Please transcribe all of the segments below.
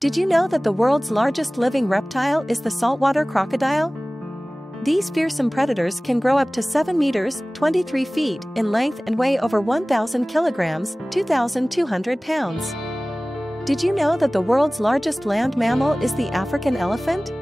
Did you know that the world's largest living reptile is the saltwater crocodile? These fearsome predators can grow up to 7 meters, 23 feet in length and weigh over 1,000 kilograms, 2,200 pounds. Did you know that the world's largest land mammal is the African elephant?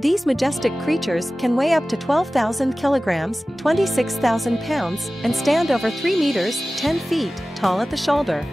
These majestic creatures can weigh up to 12,000 kilograms, 26,000 pounds, and stand over 3 meters, 10 feet, tall at the shoulder.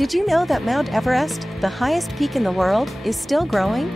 Did you know that Mount Everest, the highest peak in the world, is still growing?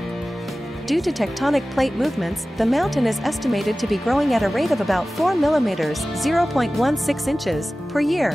Due to tectonic plate movements, the mountain is estimated to be growing at a rate of about 4 millimeters 0.16 inches per year.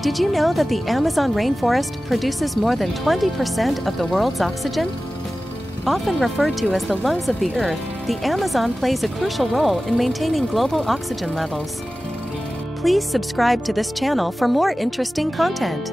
Did you know that the Amazon rainforest produces more than 20% of the world's oxygen? Often referred to as the lungs of the earth, the Amazon plays a crucial role in maintaining global oxygen levels. Please subscribe to this channel for more interesting content.